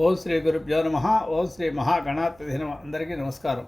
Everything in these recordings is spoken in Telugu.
ఓం శ్రీ గురుభ్యో నమ. ఓం శ్రీ మహాగణాధిపతి నమ అందరికీ నమస్కారం.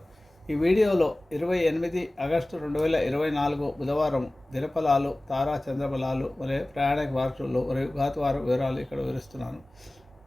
ఈ వీడియోలో ఇరవై ఎనిమిది ఆగస్టు రెండు వేల ఇరవై నాలుగు బుధవారం దినఫలాలు తారా చంద్రఫలాలు మరియు ప్రయాణిక వార్తలు మరియు ఘాతువార వివరాలు ఇక్కడ వివరిస్తున్నాను.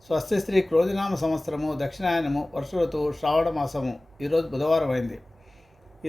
స్వస్తి శ్రీ క్రోధినామ సంవత్సరము దక్షిణాయనము వర్ష ఋతువు శ్రావణ మాసము ఈరోజు బుధవారం అయింది.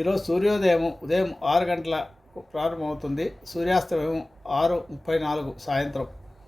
ఈరోజు సూర్యోదయం ఉదయం ఆరు గంటలకు ప్రారంభమవుతుంది. సూర్యాస్తమయం ఆరు ముప్పై నాలుగు సాయంత్రం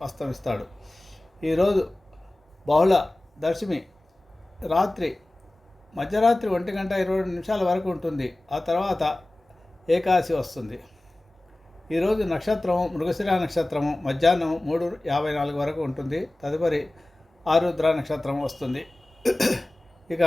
అస్తమిస్తాడు. ఈరోజు బహుళ దశమి రాత్రి మధ్యరాత్రి ఒంటి గంట ఇరవై రెండు నిమిషాల వరకు ఉంటుంది. ఆ తర్వాత ఏకాదశి వస్తుంది. ఈరోజు నక్షత్రము మృగశిర నక్షత్రము మధ్యాహ్నం మూడు యాభై నాలుగు వరకు ఉంటుంది. తదుపరి ఆరుద్ర నక్షత్రం వస్తుంది. ఇక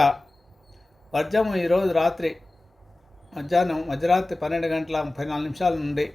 వర్జము ఈరోజు రాత్రి మధ్యాహ్నం మధ్యరాత్రి పన్నెండు గంటల ముప్పై నాలుగు నిమిషాల నుండి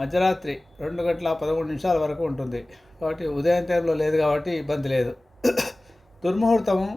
మధ్యరాత్రి రెండు గంటల పదమూడు నిమిషాల వరకు ఉంటుంది. కాబట్టి ఉదయం టైంలో లేదు కాబట్టి ఇబ్బంది లేదు. దుర్ముహూర్తము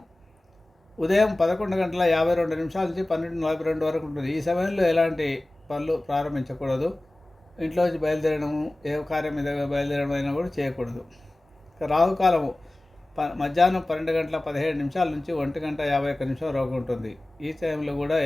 ఉదయం పదకొండు గంటల యాభై రెండు నిమిషాల నుంచి పన్నెండు నలభై రెండు వరకు ఉంటుంది. ఈ సమయంలో ఎలాంటి పనులు ప్రారంభించకూడదు. ఇంట్లోంచి బయలుదేరడము ఏ కార్యం మీద బయలుదేరడం అయినా కూడా చేయకూడదు. రాహుకాలము ప మధ్యాహ్నం పన్నెండు గంటల పదిహేడు నిమిషాల నుంచి ఒంటి గంట యాభై ఒక్క నిమిషం రోగం ఉంటుంది. ఈ టైంలో కూడా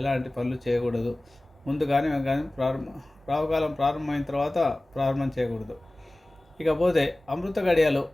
ఎలాంటి పనులు చేయకూడదు. ముందు కానీ కానీ ప్రారంభ రాహుకాలం ప్రారంభమైన తర్వాత ప్రారంభం చేయకూడదు. ఇకపోతే అమృత గడియలు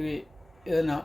ఇవి ఏదైనా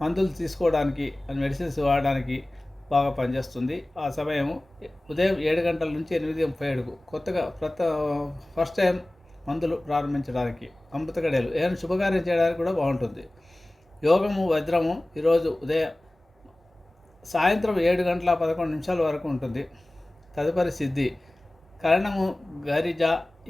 మందులు తీసుకోవడానికి మెడిసిన్స్ వాడడానికి బాగా పనిచేస్తుంది. ఆ సమయం ఉదయం ఏడు గంటల నుంచి ఎనిమిది ముప్పై ఏడుకు కొత్తగా ప్రత ఫస్ట్ టైం మందులు ప్రారంభించడానికి అమృత గడియలు ఏదైనా శుభకార్యం చేయడానికి కూడా బాగుంటుంది. యోగము వజ్రము ఈరోజు ఉదయం సాయంత్రం ఏడు గంటల పదకొండు నిమిషాల వరకు ఉంటుంది. తదుపరి సిద్ధి కరణము గరిజ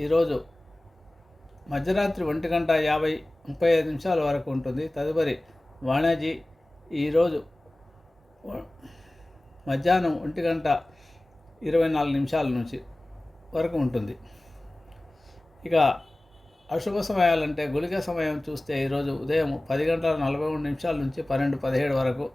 ఈరోజు మధ్యరాత్రి ఒంటి గంట యాభై ముప్పై ఐదు నిమిషాల వరకు ఉంటుంది. తదుపరి వాణాజీ ఈరోజు మధ్యాహ్నం ఒంటి గంట ఇరవై నాలుగు నిమిషాల నుంచి వరకు ఉంటుంది. ఇక అశుభ సమయాలంటే గుళిక సమయం చూస్తే ఈరోజు ఉదయం పది గంటల నలభై మూడు నిమిషాల నుంచి పన్నెండు పదిహేడు వరకు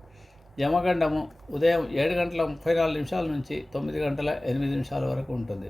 యమగండము ఉదయం ఏడు గంటల ముప్పై నాలుగు నిమిషాల నుంచి తొమ్మిది గంటల ఎనిమిది నిమిషాల వరకు ఉంటుంది.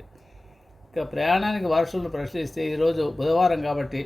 ఇక ప్రయాణానికి వారసులను ప్రశ్నిస్తే ఈరోజు బుధవారం కాబట్టి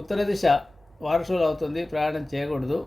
ఉత్తర దిశ వారసులు అవుతుంది ప్రయాణం చేయకూడదు.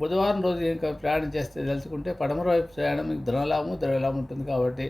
బుధవారం రోజు ఇంకా ప్రయాణం చేస్తే తెలుసుకుంటే పడమర వైపు ప్రయాణం మీకు ధనలాభము ద్రవ్యలాభం ఉంటుంది కాబట్టి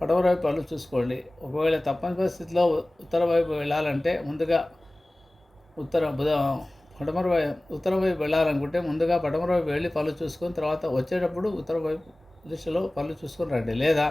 పడమర వైపు పనులు చూసుకోండి. ఒకవేళ తప్పని పరిస్థితిలో ఉత్తర వైపు వెళ్ళాలంటే ముందుగా ఉత్తర బుధ పడమర వైపు ఉత్తర వైపు వెళ్ళాలనుకుంటే ముందుగా పడమర వైపు వెళ్ళి పనులు చూసుకొని తర్వాత వచ్చేటప్పుడు ఉత్తర వైపు దిశలో పనులు చూసుకొని రండి. లేదా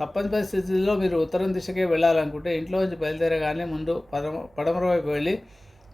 తప్పని పరిస్థితుల్లో మీరు ఉత్తరం దిశకే వెళ్ళాలనుకుంటే ఇంట్లో నుంచి బయలుదేరగానే ముందు పడమ పడమర వైపు వెళ్ళి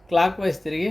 క్లాక్ వైస్ తిరిగి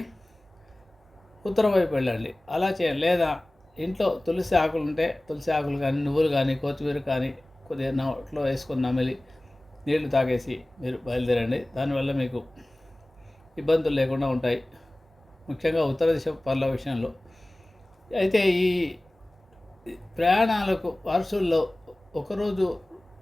ఉత్తరం వైపు వెళ్ళండి. అలా చేయండి. లేదా ఇంట్లో తులసి ఆకులు ఉంటే తులసి ఆకులు కానీ నువ్వులు కానీ కొత్తిమీర కానీ కొద్దిగా నోట్లో వేసుకొని నమిలి నీళ్ళు తాగేసి మీరు బయలుదేరండి. దానివల్ల మీకు ఇబ్బందులు లేకుండా ఉంటాయి. ముఖ్యంగా ఉత్తర దిశ పనుల విషయంలో. అయితే ఈ ప్రయాణాలకు వారసుల్లో ఒకరోజు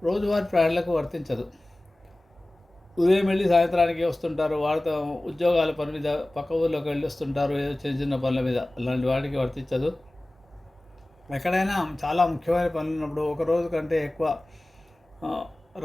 రోజువారి ప్రయాణాలకు వర్తించదు. ఉదయం వెళ్ళి సాయంత్రానికి వస్తుంటారు వాళ్ళతో ఉద్యోగాల పని మీద పక్క ఊర్లోకి వెళ్ళి వస్తుంటారు ఏదో చిన్న చిన్న పనుల మీద. అలాంటి వాటికి వర్తించదు. ఎక్కడైనా చాలా ముఖ్యమైన పనులు ఉన్నప్పుడు ఒక రోజు కంటే ఎక్కువ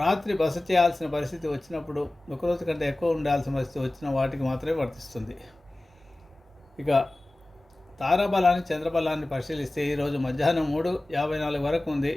రాత్రి బస చేయాల్సిన పరిస్థితి వచ్చినప్పుడు ఒక రోజు కంటే ఎక్కువ ఉండాల్సిన పరిస్థితి వచ్చిన వాటికి మాత్రమే వర్తిస్తుంది. ఇక తారాబలాన్ని చంద్రబలాన్ని పరిశీలిస్తే ఈరోజు మధ్యాహ్నం మూడు యాభై నాలుగు వరకు ఉంది.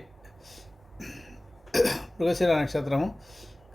మృగశిర నక్షత్రము.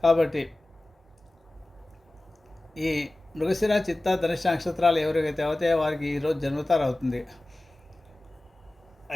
కాబట్టి ఈ మృగశిర చిత్త ధనుష నక్షత్రాలు ఎవరికైతే అవుతాయో వారికి ఈరోజు జన్మతారు అవుతుంది.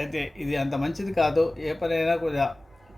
అయితే ఇది అంత మంచిది కాదు. ఏ పనైనా కూడా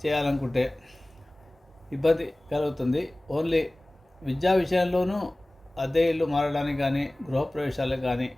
చేయాలనుకుంటే ఇబ్బంది కలుగుతుంది. ఓన్లీ విద్యా విషయంలోనూ అద్దె ఇల్లు మారడానికి కానీ గృహప్రవేశాలకు కానీ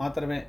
మాత్రమే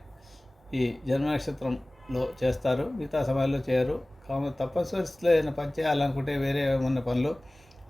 ఈ జన్మ నక్షత్రంలో చేస్తారు. మిగతా సమయాల్లో చేయరు. కావున తప్పనిసరిలో ఏదైనా పని చేయాలనుకుంటే వేరే ఏమన్నా పనులు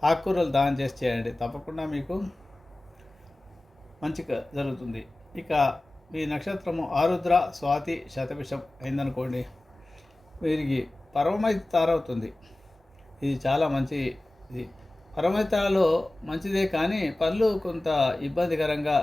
ఆకుకూరలు దానం చేసి చేయండి. తప్పకుండా మీకు మంచిగా జరుగుతుంది. ఇక మీ నక్షత్రము ఆరుద్ర స్వాతి శతభిషం అయిందనుకోండి వీరికి పరమైతి తారవుతుంది ఇది చాలా మంచి ఇది. పరమైతాలో మంచిదే కానీ పనులు కొంత ఇబ్బందికరంగా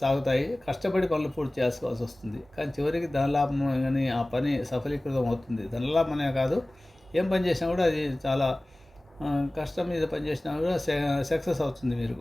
సాగుతాయి. కష్టపడి పనులు పూర్తి చేసుకోవాల్సి వస్తుంది. కానీ చివరికి ధనలాభం కానీ ఆ పని సఫలీకృతం అవుతుంది ధనలాభం అనే కాదు ఏం పని చేసినా కూడా అది చాలా కష్టం మీద పని చేసినా కూడా సక్సెస్ అవుతుంది మీరు.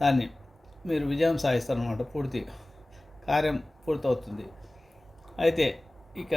దాన్ని మీరు విజయం సాధిస్తారనమాట పూర్తి కార్యం పూర్తవుతుంది. అయితే ఇక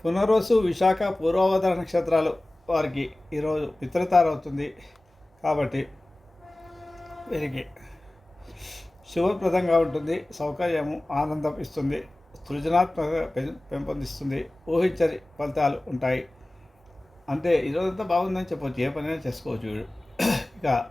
పునరోసు విశాఖ పూర్వవదర నక్షత్రాలు వారికి ఈరోజు మిత్రతారవుతుంది కాబట్టి వీరికి శుభప్రదంగా ఉంటుంది. సౌకర్యము ఆనందం ఇస్తుంది. సృజనాత్మక పెం- పెంపొందిస్తుంది. ఊహించని ఫలితాలు ఉంటాయి. అంటే ఈరోజంతా బాగుందని చెప్పవచ్చు ఏ పనైనా చేసుకోవచ్చు. వీడు ఇక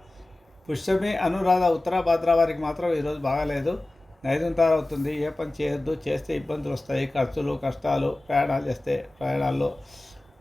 పుష్యమి అనురాధ ఉత్తర భాద్ర వారికి మాత్రం ఈరోజు బాగాలేదు. నైదుంతార అవుతుంది. ఏ పని చేయొద్దు. చేస్తే ఇబ్బందులు వస్తాయి. ఖర్చులు కష్టాలు ప్రయాణాలు చేస్తే ప్రయాణాల్లో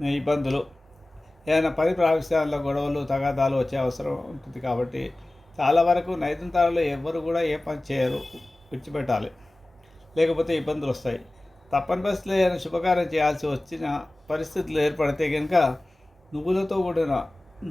ఇబ్బందులు. ఏదైనా పని ప్రావిష్యాల్లో గొడవలు తగాదాలు వచ్చే అవసరం ఉంటుంది కాబట్టి చాలా వరకు నైతంతాలలో ఎవ్వరు కూడా ఏ పని చేయరు విడిచిపెట్టాలి. లేకపోతే ఇబ్బందులు వస్తాయి. తప్పని పరిస్థితులు ఏదైనా శుభకార్యం చేయాల్సి వచ్చిన పరిస్థితులు ఏర్పడితే కనుక నువ్వులతో కూడిన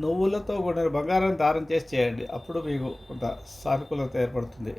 నువ్వులతో కూడిన బంగారం దారం చేసి చేయండి. అప్పుడు మీకు కొంత సానుకూలత ఏర్పడుతుంది.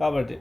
కాబట్టి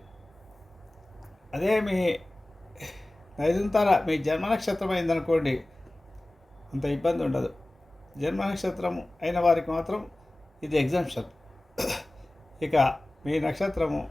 అదే మీ నైదుంతర మీ జన్మ నక్షత్రం అయిందనుకోండి అంత ఇబ్బంది ఉండదు. జన్మ నక్షత్రం అయిన వారికి మాత్రం ఇది ఎగ్జామ్షన్. ఇక మీ నక్షత్రము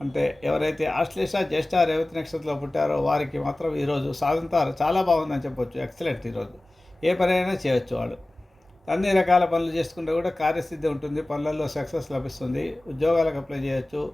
అంటే ఎవరైతే ఆశ్లేష జ్యేష్ఠ రేవతి నక్షత్రంలో పుట్టారో వారికి మాత్రం ఈరోజు సాధంతారు చాలా బాగుందని చెప్పొచ్చు. ఎక్సలెంట్ ఈరోజు. ఏ పనైనా చేయొచ్చు వాడు. అన్ని రకాల పనులు చేసుకుంటే కూడా కార్యసిద్ధి ఉంటుంది. పనులలో సక్సెస్ లభిస్తుంది. ఉద్యోగాలకు అప్లై చేయొచ్చు.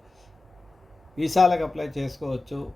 వీసాలకు అప్లై చేసుకోవచ్చు.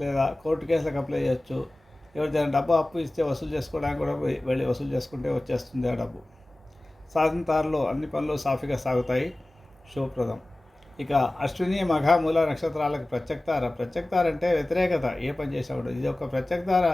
లేదా కోర్టు కేసులకు అప్లై చేయొచ్చు. ఎవరిదైనా డబ్బు అప్పు ఇస్తే వసూలు చేసుకోవడానికి కూడా వెళ్ళి వసూలు చేసుకుంటే వచ్చేస్తుంది ఆ డబ్బు. సాధంతారులో అన్ని పనులు సాఫీగా సాగుతాయి. శుభప్రదం. ఇక అశ్విని మఘ మూల నక్షత్రాలకు ప్రత్యక్తార ప్రత్యక్తార అంటే వ్యతిరేకత. ఏ పని చేసేవాడు? ఇది ఒక ప్రత్యక్తార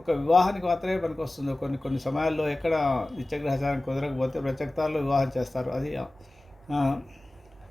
ఒక వివాహానికి మాత్రమే పనికొస్తుంది. కొన్ని కొన్ని సమయాల్లో ఎక్కడ నిత్యగ్రహచారం కుదరకపోతే ప్రత్యక్తారలో వివాహం చేస్తారు. అది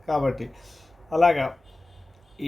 కాబట్టి అలాగా.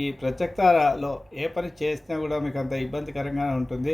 ఈ ప్రత్యక్తారలో ఏ పని చేసినా కూడా మీకు అంత ఇబ్బందికరంగానే ఉంటుంది.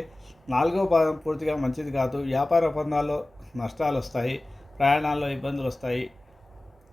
నాలుగో పాదం పూర్తిగా మంచిది కాదు. వ్యాపార ఒప్పందాల్లో నష్టాలు వస్తాయి ప్రయాణాల్లో ఇబ్బందులు వస్తాయి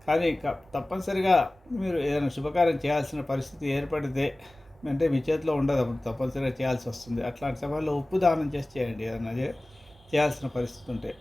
కానీ తప్పనిసరిగా మీరు ఏదైనా శుభకార్యం చేయాల్సిన పరిస్థితి ఏర్పడితే అంటే మీ చేతిలో ఉండదు. అప్పుడు తప్పనిసరిగా చేయాల్సి వస్తుంది. అట్లాంటి సమయంలో ఉప్పు దానం చేసి చేయండి. ఏదైనా చేయాల్సిన పరిస్థితి ఉంటే.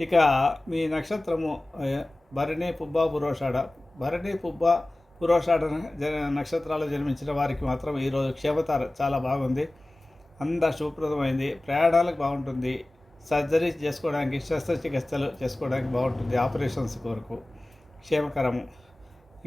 ఇక మీ నక్షత్రము భరణి పుబ్బ పురోషాఢ. భరణి పుబ్బ పురోషాఢ జ- నక్షత్రాలు జన్మించిన వారికి మాత్రం ఈరోజు క్షేమత చాలా బాగుంది. అంత శుభప్రదమైంది. ప్రయాణాలకు బాగుంటుంది. సర్జరీ చేసుకోవడానికి శస్త్రచికిత్సలు చేసుకోవడానికి బాగుంటుంది. ఆపరేషన్స్ కొరకు క్షేమకరము.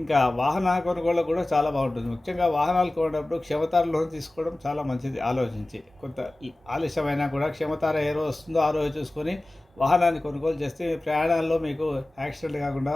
ఇంకా వాహన కొనుగోలు కూడా చాలా బాగుంటుంది. ముఖ్యంగా వాహనాలు కొనేటప్పుడు క్షమతార లోన్ తీసుకోవడం చాలా మంచిది. ఆలోచించి కొంత ఆలస్యమైనా కూడా క్షమతార ఏ రోజు వస్తుందో ఆ రోజు చూసుకొని వాహనాన్ని కొనుగోలు చేస్తే మీ ప్రయాణాల్లో మీకు యాక్సిడెంట్ కాకుండా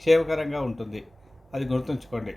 క్షేమకరంగా ఉంటుంది. అది గుర్తుంచుకోండి.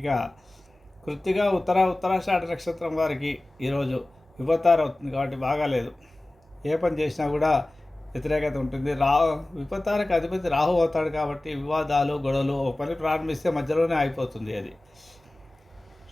ఇక కృత్తిగా ఉత్తర ఉత్తరాషాఢ నక్షత్రం వారికి ఈరోజు విపత్తార అవుతుంది కాబట్టి బాగాలేదు. ఏ పని చేసినా కూడా వ్యతిరేకత ఉంటుంది. రా విపత్తానికి అధిపతి రాహు అవుతాడు కాబట్టి వివాదాలు గొడవలు ఒక పని ప్రారంభిస్తే మధ్యలోనే అయిపోతుంది అది.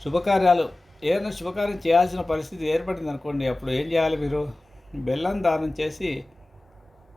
శుభకార్యాలు ఏదైనా శుభకార్యం చేయాల్సిన పరిస్థితి ఏర్పడింది అనుకోండి అప్పుడు ఏం చేయాలి మీరు? బెల్లం దానం చేసి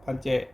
పంచే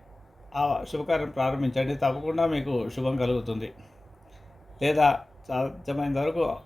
ఆ శుభకార్యం ప్రారంభించండి తప్పకుండా మీకు శుభం కలుగుతుంది. లేదా సాధ్యమైన వరకు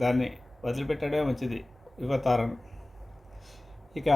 దాన్ని వదిలిపెట్టడమే మంచిది యువతారను ఇక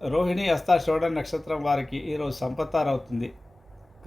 రోహిణి హస్త షోడ నక్షత్రం వారికి ఈరోజు సంపత్తార అవుతుంది.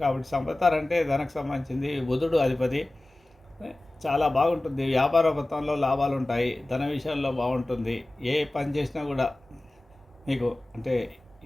కాబట్టి సంపత్తార అంటే ధనకు సంబంధించింది బుధుడు అధిపతి. చాలా బాగుంటుంది. వ్యాపార మొత్తంలో లాభాలు ఉంటాయి. ధన విషయంలో బాగుంటుంది. ఏ పని చేసినా కూడా మీకు అంటే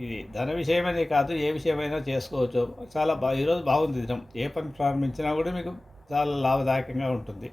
ఇది ధన విషయమనే కాదు ఏ విషయమైనా చేసుకోవచ్చు. చాలా బా ఈరోజు బాగుంది దినం. ఏ పని ప్రారంభించినా కూడా మీకు చాలా లాభదాయకంగా ఉంటుంది.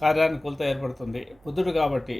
కార్యానుకూలత ఏర్పడుతుంది. బుద్ధుడు కాబట్టి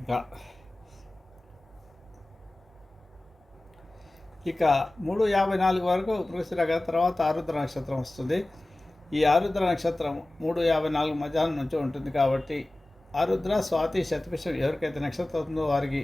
ఇంకా ఇక మూడు యాభై నాలుగు వరకు మృగశిరగా తర్వాత ఆరుద్ర నక్షత్రం వస్తుంది. ఈ ఆరుద్ర నక్షత్రం మూడు యాభై నాలుగు మధ్యాహ్నం నుంచి ఉంటుంది కాబట్టి ఆరుద్ర స్వాతి శతపిషం ఎవరికైతే నక్షత్రం అవుతుందో వారికి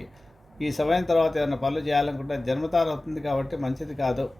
ఈ సమయం తర్వాత ఏమైనా పనులు చేయాలనుకుంటే జన్మతార అవుతుంది కాబట్టి మంచిది కాదు.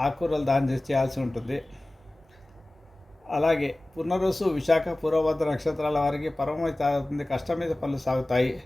ఆకుకూరలు దానం చేసి చేయాల్సి ఉంటుంది. అలాగే పునరుసు విశాఖ పూర్వభద్ర నక్షత్రాల వారికి పరమైతే అవుతుంది. కష్టం మీద పనులు సాగుతాయి.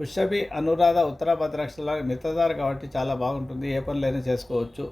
పుష్యమి అనురాధ ఉత్తరాభద్ర నక్షత్రాల మిత్రదారు కాబట్టి చాలా బాగుంటుంది. ఏ పనులైనా చేసుకోవచ్చు.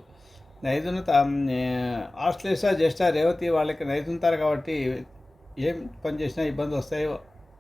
నైదునత ఆశ్లేష జ్యేష్ఠ రేవతి వాళ్ళకి నైదుంటారు కాబట్టి ఏం పని చేసినా ఇబ్బంది వస్తాయి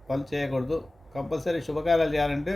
పనులు చేయకూడదు. కంపల్సరీ శుభకార్యాలు చేయాలంటే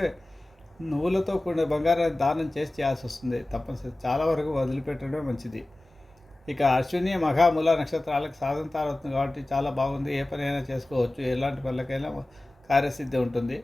నువ్వులతో కూడిన బంగారాన్ని దానం చేసి చేయాల్సి వస్తుంది. తప్పనిసరి చాలా వరకు వదిలిపెట్టడమే మంచిది. ఇక అశ్విని మఘామూల నక్షత్రాలకు సాధన అవుతుంది కాబట్టి చాలా బాగుంది. ఏ పనైనా చేసుకోవచ్చు. ఎలాంటి పనులకైనా కార్యసిద్ధి ఉంటుంది.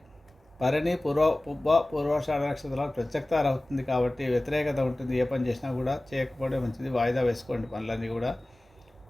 భరణి పూర్వ పుబ్బ పూర్వాషాఢ నక్షత్రాలు ప్రత్యక్తారు అవుతుంది కాబట్టి వ్యతిరేకత ఉంటుంది. ఏ పని చేసినా కూడా చేయకపోవడం మంచిది. వాయిదా వేసుకోండి పనులన్నీ కూడా.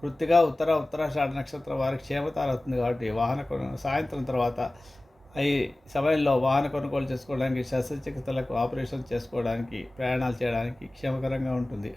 వృత్తిగా ఉత్తర ఉత్తరాషాఢ నక్షత్రం వారికి క్షేమతారు అవుతుంది కాబట్టి వాహన కొను సాయంత్రం తర్వాత ఈ సమయంలో వాహన కొనుగోలు చేసుకోవడానికి శస్త్రచికిత్సలకు ఆపరేషన్ చేసుకోవడానికి ప్రయాణాలు చేయడానికి క్షేమకరంగా ఉంటుంది.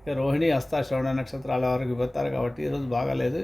ఇక రోహిణి హస్త శ్రవణ నక్షత్రాల వారికి ఇవ్వతారు కాబట్టి ఈరోజు బాగాలేదు.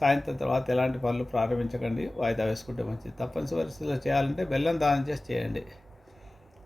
సాయంత్రం తర్వాత ఎలాంటి పనులు ప్రారంభించకండి వాయిదా వేసుకుంటే మంచిది. తప్పనిసరి పరిస్థితుల్లో చేయాలంటే బెల్లం దానం చేసి చేయండి.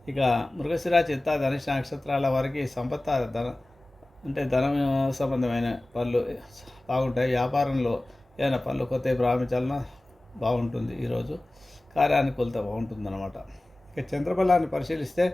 ఇక మృగశిర చిత్త ధనుష నక్షత్రాల వారికి సంపత్త ధన అంటే ధనం సంబంధమైన పనులు బాగుంటాయి. వ్యాపారంలో ఏదైనా పనులు కొత్తవి ప్రారంభించాలన్నా బాగుంటుంది ఈరోజు కార్యానుకూలత బాగుంటుంది అనమాట ఇక చంద్రబలాన్ని పరిశీలిస్తే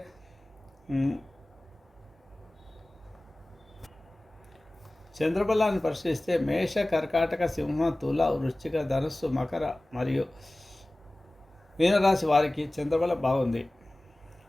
చంద్రబలాన్ని పరిశీలిస్తే మేష కర్కాటక సింహ తుల వృశ్చిక ధనస్సు మకర మరియు మీనరాశి వారికి చంద్రబలం బాగుంది.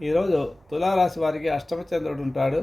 ఈరోజు తులారాశి వారికి అష్టమ చంద్రుడు ఉంటాడు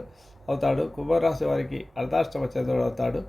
అవుతాడు. కుంభరాశి వారికి అర్ధాష్టమ చంద్రుడు అవుతాడు.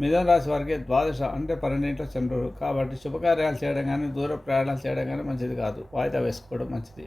మిథున రాశి వారికి ద్వాదశ అంటే పన్నెండింట్లో చంద్రుడు. కాబట్టి శుభకార్యాలు చేయడం కానీ దూర ప్రయాణాలు చేయడం కానీ మంచిది కాదు. వాయిదా వేసుకోవడం మంచిది.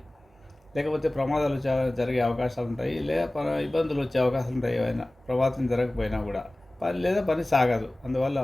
లేకపోతే ప్రమాదాలు జరిగే అవకాశాలు ఉంటాయి. లేదా ఇబ్బందులు వచ్చే అవకాశాలు ఉంటాయి ఏమైనా ప్రమాదం జరగకపోయినా కూడా. పని లేదా పని సాగదు. అందువల్ల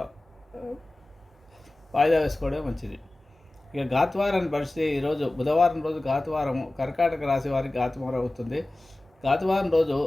వాయిదా వేసుకోవడం మంచిది. ఇక గాత్వారాన్ని పరిస్థితి ఈరోజు బుధవారం రోజు గాత్వారం కర్కాటక రాశి వారికి గాత్వారం అవుతుంది. గాత్వారం రోజు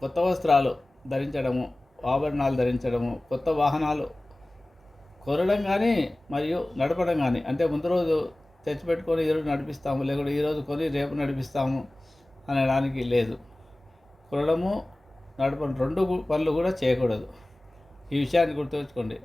కొత్త వస్త్రాలు ధరించడము ఆభరణాలు ధరించడము కొత్త వాహనాలు కొనడం కానీ మరియు నడపడం కానీ అంటే ముందు రోజు తెచ్చిపెట్టుకొని ఈరోజు నడిపిస్తాము లేకుంటే ఈరోజు కొని రేపు నడిపిస్తాము అనడానికి లేదు. కొనడము నడపడం రెండు పనులు కూడా చేయకూడదు. ఈ విషయాన్ని గుర్తుంచుకోండి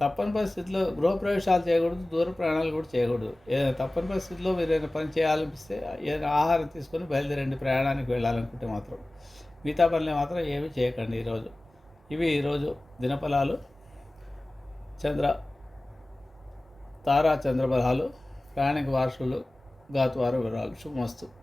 తప్పని పరిస్థితుల్లో గృహప్రవేశాలు చేయకూడదు దూర ప్రయాణాలు కూడా చేయకూడదు. ఏదైనా తప్పని పరిస్థితుల్లో మీరు ఏదైనా పని చేయాలనిపిస్తే ఏదైనా ఆహారం తీసుకొని బయలుదేరండి ప్రయాణానికి వెళ్ళాలనుకుంటే మాత్రం. మిగతా పనులు మాత్రం ఏమీ చేయకండి ఈరోజు. ఇవి ఈరోజు దినఫలాలు. చంద్ర తారా చంద్రబలాలు ప్రయాణిక వారసులు గాతువారు వివరాలు. శుభమస్తు.